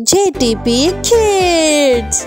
JTP Kids.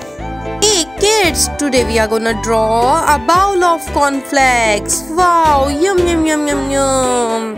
Hey kids, today we are gonna draw a bowl of cornflakes. Wow, yum yum yum yum yum.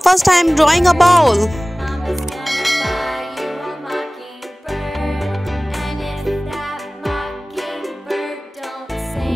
First time drawing a bowl.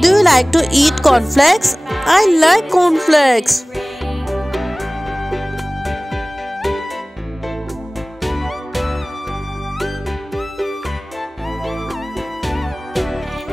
Do you like to eat cornflakes? I like cornflakes.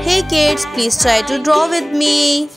Hey kids, please try to draw with me.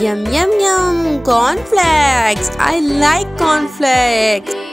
Yum yum yum, cornflakes. I like cornflakes.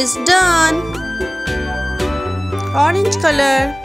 Is done. Orange color,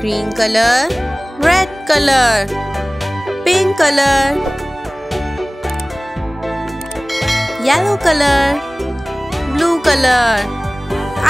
green color, red color, pink color, yellow color, blue color.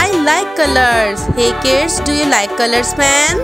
I like colors. Hey kids, do you like colors man?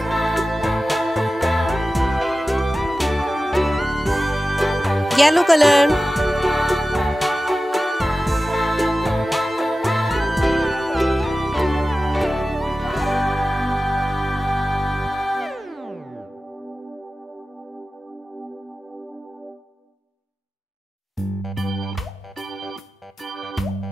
Yellow color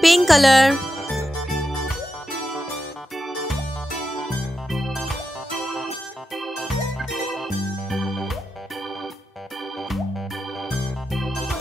pink color.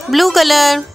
Blue color.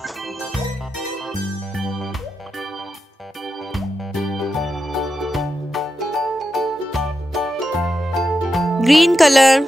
Green color.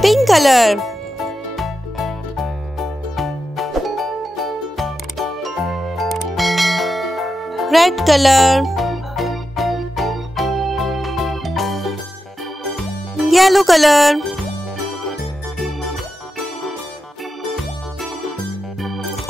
Pink color red color. Yellow color.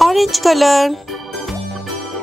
Orange color.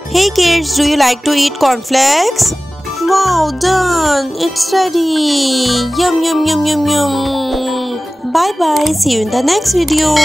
Hey kids do you like to eat cornflakes? Wow done. It's ready. Yum yum yum yum yum. Bye bye see you in the next video